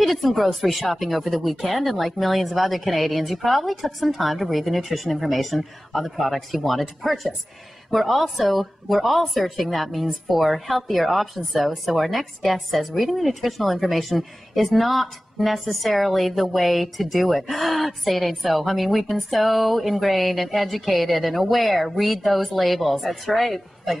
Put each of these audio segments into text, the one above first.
you did some grocery shopping over the weekend, and like millions of other Canadians, you probably took some time to read the nutrition information on the products you wanted to purchase. We're also we're all searching that means for healthier options though. So our next guest says reading the nutritional information is not necessarily the way to do it. Say it ain't so. I mean, we've been so ingrained and educated and aware. Read those labels. That's right. But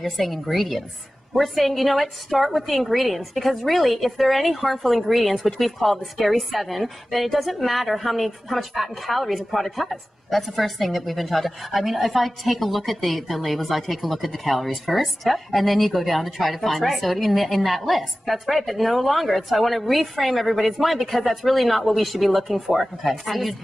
you're saying ingredients we're saying, you know what, start with the ingredients because really, if there are any harmful ingredients, which we've called the scary seven, then it doesn't matter how many, how much fat and calories a product has. That's the first thing that we've been taught. I mean, if I take a look at the, the labels, I take a look at the calories first, yep. and then you go down to try to find right. the sodium in, the, in that list. That's right, but no longer. So I want to reframe everybody's mind because that's really not what we should be looking for. Okay, so and you're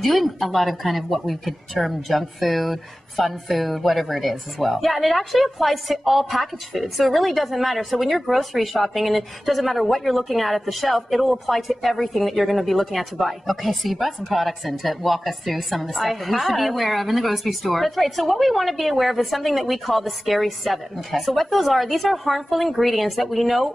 doing a lot of kind of what we could term junk food, fun food, whatever it is as well. Yeah, and it actually applies to all packaged food. So it really doesn't matter. So when you're grocery shopping, and it doesn't matter what you're looking at at the shelf, it'll apply to everything that you're going to be looking at to buy. Okay, so you brought some products in to walk us through some of the stuff I that have. we should be aware of in the grocery grocery store. That's right. So what we want to be aware of is something that we call the scary seven. Okay. So what those are, these are harmful ingredients that we know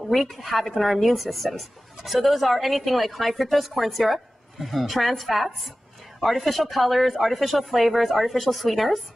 wreak havoc on our immune systems. So those are anything like high fructose corn syrup, mm -hmm. trans fats, artificial colors, artificial flavors, artificial sweeteners,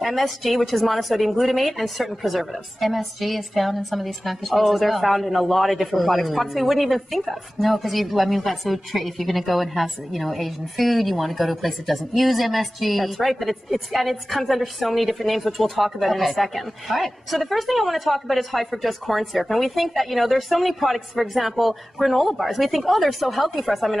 MSG, which is monosodium glutamate, and certain preservatives. MSG is found in some of these packaged Oh, they're well. found in a lot of different mm. products, products we wouldn't even think of. No, because you, I mean, that's so tra- if you're going to go and have, you know, Asian food, you want to go to a place that doesn't use MSG. That's right, but it's, it's and it comes under so many different names, which we'll talk about okay. in a second. All right. So the first thing I want to talk about is high fructose corn syrup, and we think that, you know, there's so many products, for example, granola bars. We think, oh, they're so healthy for us, I'm in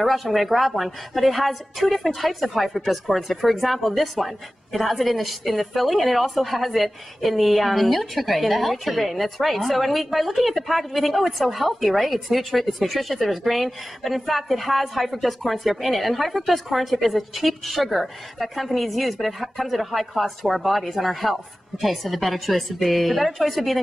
a rush, I'm going to grab one. But it has two different types of high fructose corn syrup. For example, this one, it has it in the, in the filling, and it also has it in the um, in the Nutrigrain. In the, the Nutrigrain, that's right. Oh. So, and we by looking at the package, we think, oh, it's so healthy, right? It's nutri it's nutritious. There's grain, but in fact, it has high fructose corn syrup in it. And high fructose corn syrup is a cheap sugar that companies use, but it comes at a high cost to our bodies and our health. Okay, so the better choice would be the better choice would be the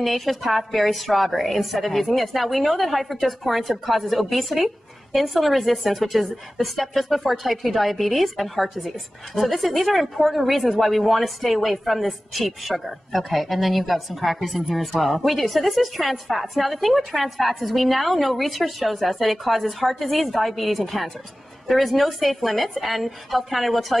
Nature's Path Berry Strawberry instead of using this. Now we know that high fructose corn syrup causes obesity insulin resistance, which is the step just before type 2 diabetes and heart disease. So this is, these are important reasons why we want to stay away from this cheap sugar. Okay, and then you've got some crackers in here as well. We do. So this is trans fats. Now the thing with trans fats is we now know research shows us that it causes heart disease, diabetes, and cancers. There is no safe limits, and Health Canada will tell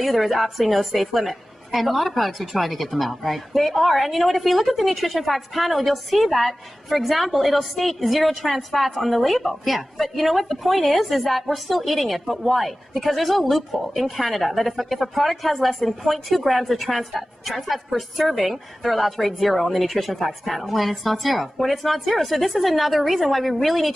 you there is absolutely no safe limit. And a lot of products are trying to get them out, right? They are. And you know what? If we look at the nutrition facts panel, you'll see that, for example, it'll state zero trans fats on the label. Yeah. But you know what? The point is, is that we're still eating it. But why? Because there's a loophole in Canada that if a, if a product has less than 0.2 grams of trans fat, trans fats per serving, they're allowed to rate zero on the nutrition facts panel. When it's not zero. When it's not zero. So this is another reason why we really need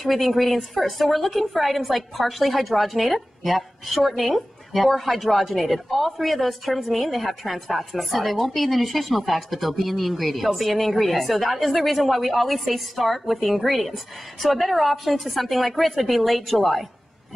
to read the ingredients first. So we're looking for items like partially hydrogenated, yep. shortening, yep. or hydrogenated. All three of those terms mean they have trans fats in the so product. they won't be in the nutritional facts, but they'll be in the ingredients. They'll be in the ingredients. Okay. So that is the reason why we always say start with the ingredients. So a better option to something like Ritz would be Late July.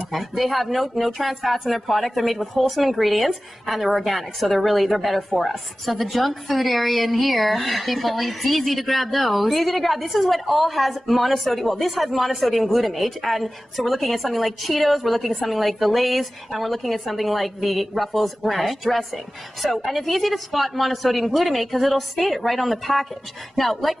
Okay. They have no no trans fats in their product. They're made with wholesome ingredients and they're organic, so they're really they're better for us. So the junk food area in here, people, it's easy to grab those. Easy to grab. This is what all has monosodium. Well, this has monosodium glutamate, and so we're looking at something like Cheetos. We're looking at something like the Lay's, and we're looking at something like the Ruffles Ranch okay. dressing. So, and it's easy to spot monosodium glutamate because it'll state it right on the package. Now, like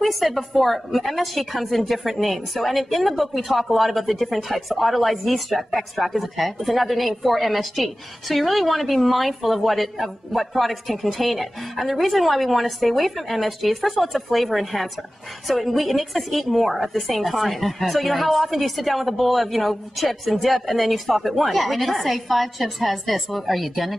we said before, MSG comes in different names. So, and in the book we talk a lot about the different types. So, autolyzed yeast extract is, okay. is another name for MSG. So you really want to be mindful of what it of what products can contain it. And the reason why we want to stay away from MSG is first of all it's a flavor enhancer. So it, we, it makes us eat more at the same time. so you know how often do you sit down with a bowl of you know chips and dip and then you stop at one? Yeah, we and it'll say five chips has this. Well, are you gonna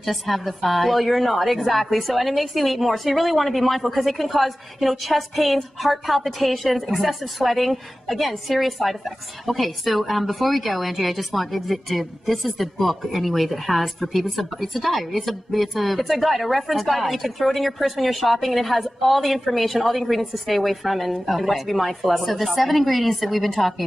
just have the five? Well, you're not exactly. No. So and it makes you eat more. So you really want to be mindful because it can cause you know chest pains, heart palpitations, mm-hmm. excessive mm -hmm. sweating. Again, serious side effects. Okay, so um, before we go, Andrea, I just want to this is the book anyway that has for people. It's a, it's a diary. It's a it's a it's a guide, a reference a guide, guide, that you can throw it in your purse when you're shopping, and it has all the information, all the ingredients to stay away from, and, okay. and what to be mindful of. So the shopping. seven ingredients that we've been talking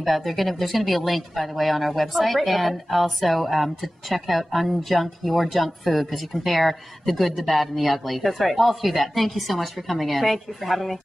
about, they're gonna there's gonna be a link by the way on our website, oh, and okay. also um, to check out Unjunk Your Junk Food because you compare the good, the bad, and the ugly. That's right. All through that. Thank you so much for coming in. Thank you for having me.